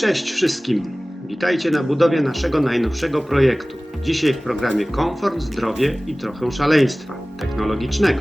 Cześć wszystkim! Witajcie na budowie naszego najnowszego projektu. Dzisiaj w programie Komfort, Zdrowie i trochę szaleństwa technologicznego.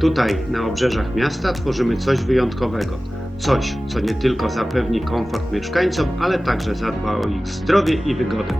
Tutaj na obrzeżach miasta tworzymy coś wyjątkowego. Coś, co nie tylko zapewni komfort mieszkańcom, ale także zadba o ich zdrowie i wygodę.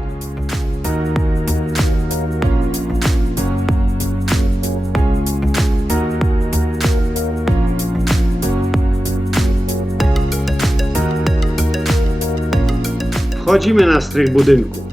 Wchodzimy na strych budynku.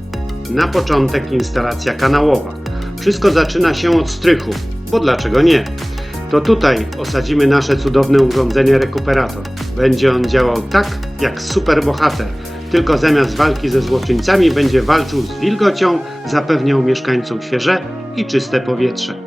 Na początek instalacja kanałowa. Wszystko zaczyna się od strychu, bo dlaczego nie? To tutaj osadzimy nasze cudowne urządzenie rekuperator. Będzie on działał tak jak superbohater, tylko zamiast walki ze złoczyńcami będzie walczył z wilgocią, zapewniał mieszkańcom świeże i czyste powietrze.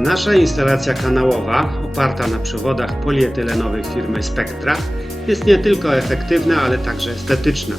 Nasza instalacja kanałowa, oparta na przewodach polietylenowych firmy Spectra, jest nie tylko efektywna, ale także estetyczna.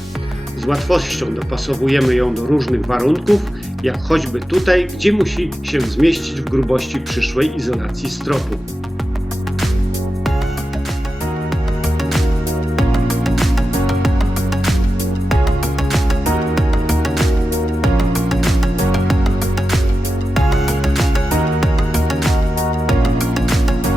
Z łatwością dopasowujemy ją do różnych warunków, jak choćby tutaj, gdzie musi się zmieścić w grubości przyszłej izolacji stropu.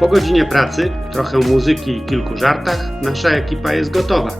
Po godzinie pracy, trochę muzyki i kilku żartach, nasza ekipa jest gotowa.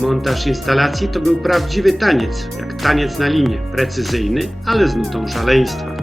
Montaż instalacji to był prawdziwy taniec, jak taniec na linie, precyzyjny, ale z nutą szaleństwa.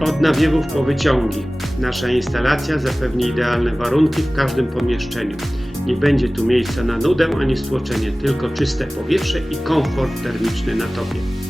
Od nawiewów po wyciągi. Nasza instalacja zapewni idealne warunki w każdym pomieszczeniu. Nie będzie tu miejsca na nudę ani stłoczenie, tylko czyste powietrze i komfort termiczny na topie.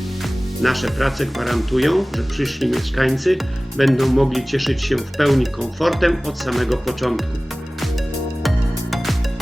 Nasze prace gwarantują, że przyszli mieszkańcy będą mogli cieszyć się w pełni komfortem od samego początku.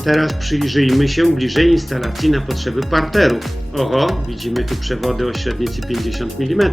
Teraz przyjrzyjmy się bliżej instalacji na potrzeby parteru. Oho, widzimy tu przewody o średnicy 50 mm.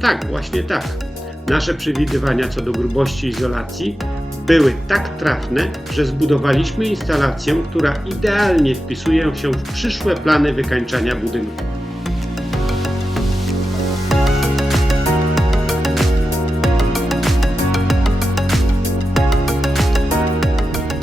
Tak, właśnie tak. Nasze przewidywania co do grubości izolacji były tak trafne, że zbudowaliśmy instalację, która idealnie wpisuje się w przyszłe plany wykańczania budynku.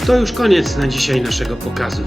To już koniec na dzisiaj naszego pokazu.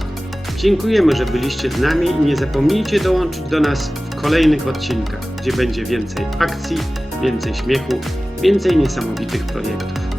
Dziękujemy, że byliście z nami i nie zapomnijcie dołączyć do nas w kolejnych odcinkach, gdzie będzie więcej akcji, więcej śmiechu, więcej niesamowitych projektów.